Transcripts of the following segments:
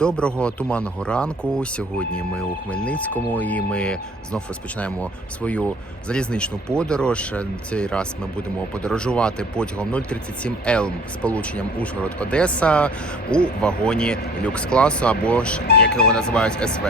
Доброго туманного ранку. Сьогодні ми у Хмельницькому і ми знов розпочинаємо свою залізничну подорож. Цей раз ми будемо подорожувати потягом 037 L з полученням Ужгород Одеса у вагоні люкс класу або ж як його називають СВ.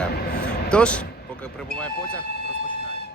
Тож, поки прибуває потяг, розпочинаємо.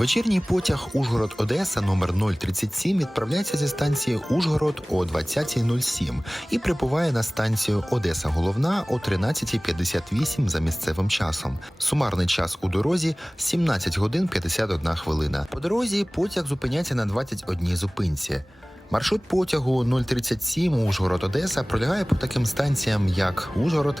Вечірній потяг Ужгород-Одеса номер 037 відправляється зі станції Ужгород о 20.07 і прибуває на станцію Одеса Головна о 13.58 за місцевим часом. Сумарний час у дорозі 17 годин 51 хвилина. По дорозі потяг зупиняється на 21 зупинці. Маршрут потягу 037 Ужгород-Одеса пролягає по таким станціям, як Ужгород,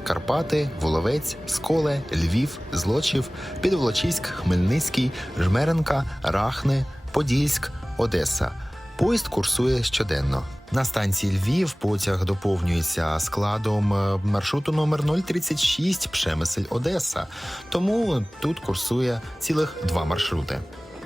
Карпати, Воловець, Сколе, Львів, Злочів, Підволочиськ, Хмельницький, Жмеренка, Рахне, Подільськ, Одеса. Поїзд курсує щоденно. На станції Львів потяг доповнюється складом е, маршруту номер 036 Пшемисель Одеса. Тому тут курсує цілих два маршрути.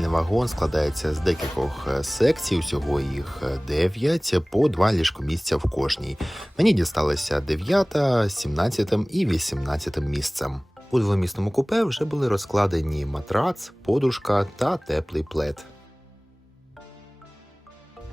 Вагон складається з декількох е, секцій, усього їх е, 9, по два ліжкомісця в кожній. Мені дісталося 9, 17 і 18 місцем. У двомісному купе вже були розкладені матрац, подушка та теплий плед.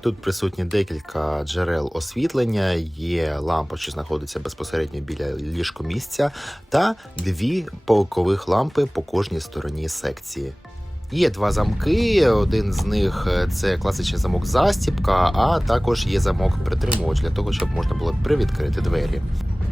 Тут присутні декілька джерел освітлення, є лампа, що знаходиться безпосередньо біля ліжкомісця, та дві бокових лампи по кожній стороні секції. Є два замки. Один з них е, це класичний замок застіпка, а також є замок притримувач для того, щоб можна було привідкрити двері.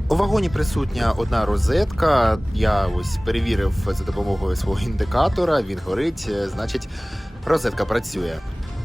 У вагоні присутня одна розетка. Я ось перевірив за допомогою свого індикатора. Він горить, е, значить, розетка працює.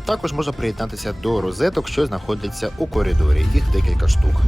Також можна приєднатися до розеток, що знаходяться у коридорі. Їх декілька штук.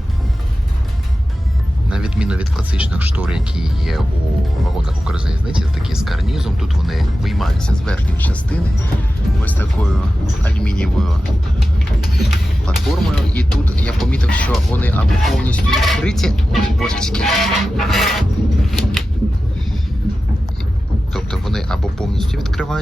На відміну від класичних штор, які є у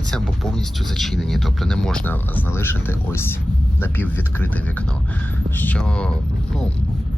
відкриваються, або повністю зачинені. Тобто не можна залишити ось напіввідкрите вікно. Що ну,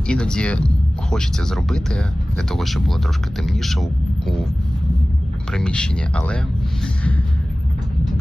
іноді хочеться зробити для того, щоб було трошки темніше у, у приміщенні, але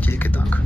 тільки так.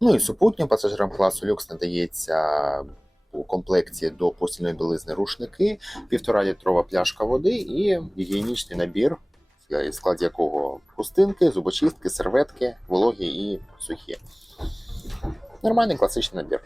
Ну і супутньо пасажирам класу люкс надається у комплекті до постільної білизни рушники, півтора літрова пляшка води і гігієнічний набір, в складі якого хустинки, зубочистки, серветки, вологі і сухі. Нормальний класичний набір.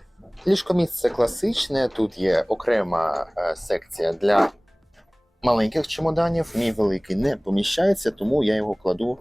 Ліжкомісце класичне. Тут є окрема е, секція для маленьких чемоданів. Мій великий не поміщається, тому я його кладу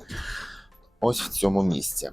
ось в цьому місці.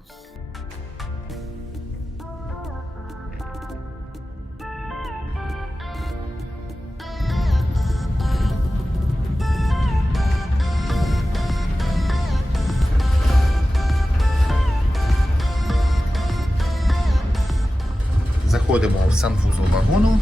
Заходимо в санвузол вагону.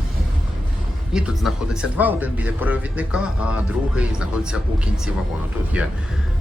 І тут знаходиться два: один біля перевідника, а другий знаходиться у кінці вагону. Тут є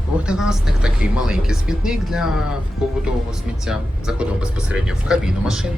вогнегасник, такий маленький смітник для побутового сміття. Заходимо безпосередньо в кабіну машин,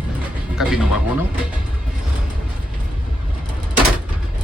кабіну вагону.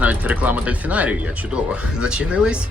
Навіть реклама дельфінарію є чудово. Зачинились.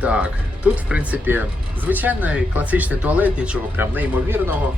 Так, тут, в принципі, звичайний класичний туалет, нічого прям неймовірного.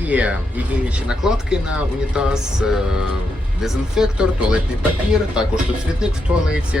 Є гігієнічні накладки на унітаз, е, дезінфектор, туалетний папір, також тут світник в туалеті,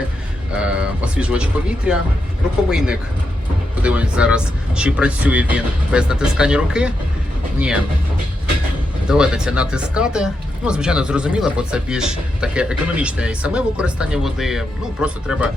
е, освіжувач повітря, рукомийник. Подивимось зараз, чи працює він без натискання руки. Ні. Доведеться натискати. Ну, звичайно, зрозуміло, бо це більш таке економічне і саме використання води. Ну, просто треба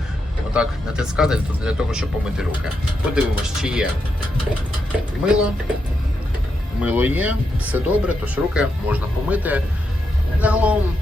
отак натискати для того, щоб помити руки. Подивимось, чи є мило. Мило є, все добре, тож руки можна помити. Загалом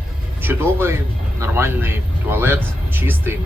чудовий, нормальний туалет, чистий.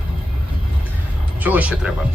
Чого ще треба?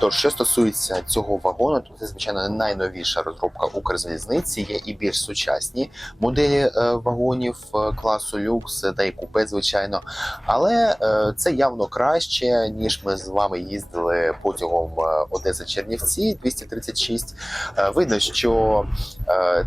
Тож, що стосується цього вагону, то це звичайно найновіша розробка Укрзалізниці. Є і більш сучасні моделі е, вагонів е, класу люкс та й купе, звичайно. Але е, це явно краще ніж ми з вами їздили потягом Одеса Чернівці 236. Е, видно, що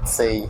цей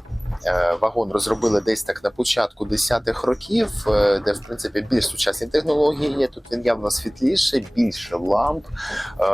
вагон розробили десь так на початку 10-х років, е, де в принципі більш сучасні технології є. Тут він явно світліший, більше ламп, е,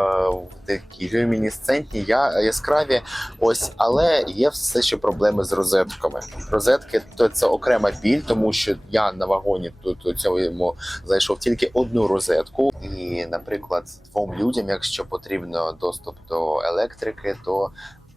такі люмінесцентні, яскраві. Ось, але є все ще проблеми з розетками. Розетки то це окрема біль, тому що я на вагоні тут цьому зайшов тільки одну розетку. І, наприклад, двом людям, якщо потрібно доступ до електрики, то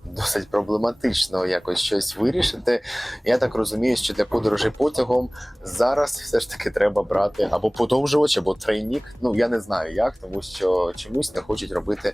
досить проблематично якось щось вирішити. Я так розумію, що для подорожей потягом зараз все ж таки треба брати або подовжувач, або тройнік. Ну я не знаю як, тому що чомусь не хочуть робити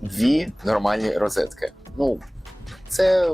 дві нормальні розетки. Ну це.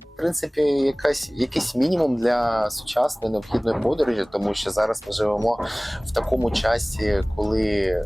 В принципі, якась якийсь мінімум для сучасної необхідної подорожі, тому що зараз ми живемо в такому часі, коли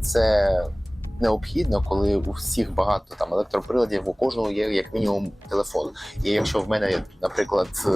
це необхідно, коли у всіх багато там електроприладів, у кожного є як мінімум телефон. І якщо в мене, наприклад, е,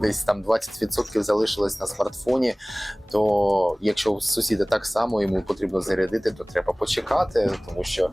десь там 20% залишилось на смартфоні, то якщо у сусіда так само йому потрібно зарядити, то треба почекати, тому що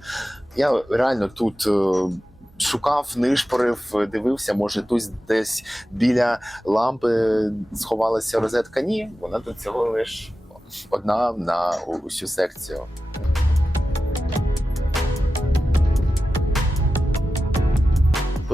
я реально тут. е, Шукав, нишпорив, дивився, може тут десь біля лампи сховалася розетка. Ні, вона тут всього лиш одна на усю секцію.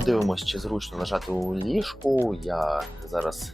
Подивимось, чи зручно лежати у ліжку. Я зараз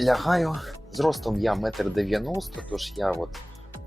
лягаю. Зростом я метр дев'яносто, тож я от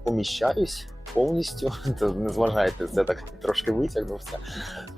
поміщаюсь повністю. Не зважайте, це так трошки витягнувся.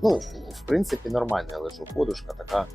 Ну, в принципі, нормально я лежу. Подушка така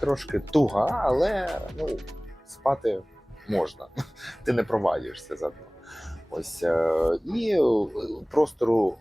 трошки туга, але ну, спати можна. Ти не провалюєшся заодно. Ось е, і е, простору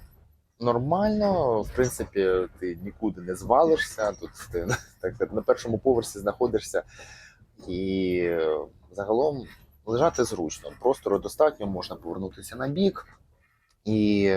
нормально. В принципі, ти нікуди не звалишся. Тут ти так на першому поверсі знаходишся, і е, загалом лежати зручно. Простору достатньо, можна повернутися на бік, і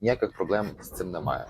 ніяких проблем з цим немає.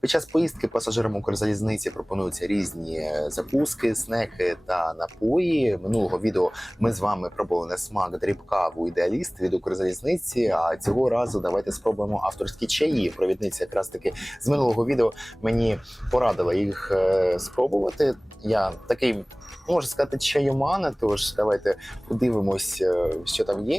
Під час поїздки пасажирам Укрзалізниці пропонуються різні е, закуски, снеки та напої. Минулого відео ми з вами пробували на смак дрібкаву ідеаліст від Укрзалізниці. А цього разу давайте спробуємо авторські чаї. Провідниця якраз таки з минулого відео мені порадила їх е, спробувати. Я такий. Можна сказати, чайомана, тож давайте подивимось, е, що там є,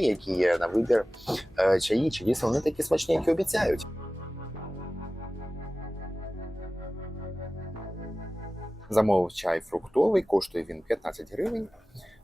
які є на вибір чаї, чи дійсно вони такі смачні, які обіцяють. Замовив чай фруктовий, коштує він 15 гривень.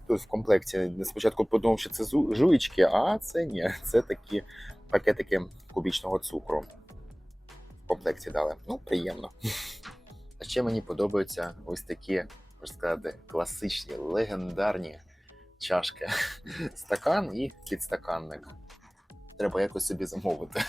Тут в комплекті спочатку подумав, що це жуйчки, а це ні, це такі пакетики кубічного цукру. В комплекті дали. Ну, приємно. А ще мені подобаються ось такі, можна сказати, класичні, легендарні чашки. Стакан і підстаканник. Треба якось собі замовити.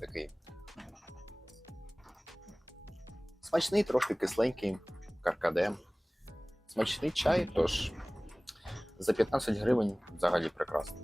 Такий. Смачний, трошки кисленький каркаде. Смачний чай, тож за 15 гривень взагалі прекрасно.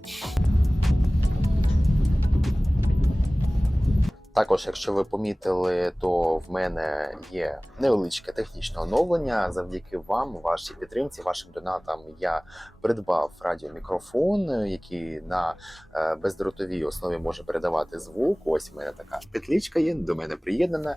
Також, якщо ви помітили, то в мене є невеличке технічне оновлення. Завдяки вам, вашій підтримці, вашим донатам, я придбав радіомікрофон, який на е, бездротовій основі може передавати звук. Ось в мене така петлічка є, до мене приєднана.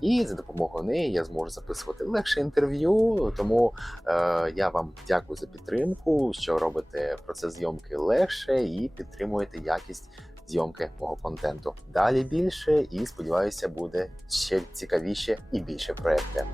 І за допомогою неї я зможу записувати легше інтерв'ю. Тому е, я вам дякую за підтримку, що робите процес зйомки легше і підтримуєте якість зйомки мого контенту. Далі більше і сподіваюся, буде ще цікавіше і більше проекти.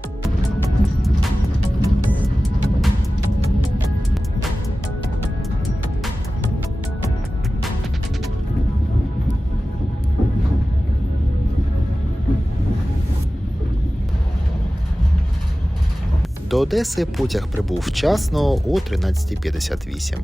До Одеси потяг прибув вчасно о 13.58,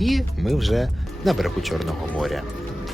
і ми вже на берегу Чорного моря.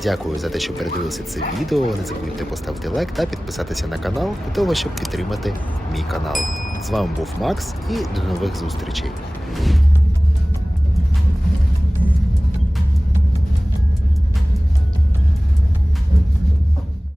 Дякую за те, що передивилися це відео. Не забудьте поставити лайк та підписатися на канал для того, щоб підтримати мій канал. З вами був Макс і до нових зустрічей.